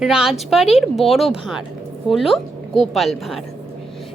রাজবাড়ির বড় ভাঁড় হলো গোপাল ভাঁড়।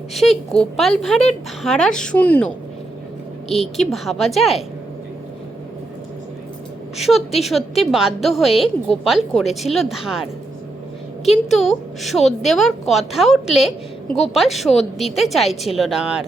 সেই গোপাল ভাঁড়ের ভাড়ার শূন্য, এ কি ভাবা যায়? সত্যি সত্যি বাধ্য হয়ে গোপাল করেছিল ধার। কিন্তু শোধ দেওয়ার কথা উঠলে গোপাল শোধ দিতে চাইছিল না আর।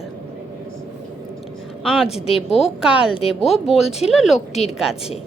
আজ দেব, কাল দেব বলছিল লোকটির কাছে।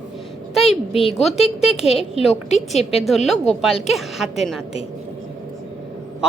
তাই বেগতিক দেখে লোকটি চেপে ধরল গোপালকে হাতে নাতে।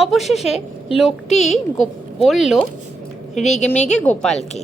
অবশেষে লোকটি বলল রেগেমেগে গোপালকে,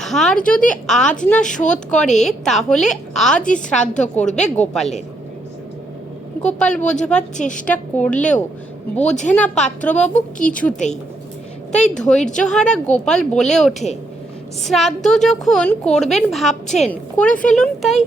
ধার যদি আজ না শোধ করে, তাহলে আজই শ্রাদ্ধ করবে গোপালের। গোপাল বোঝাবার চেষ্টা করলেও বোঝে না পাত্রবাবু কিছুতেই। তাই ধৈর্যহারা গোপাল বলে ওঠে, শ্রাদ্ধ যখন করবেন ভাবছেন, করে ফেলুন তাই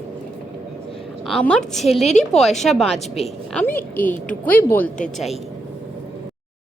আমার ছেলেরই পয়সা বাঁচবে। আমি এইটুকুই বলতে চাই।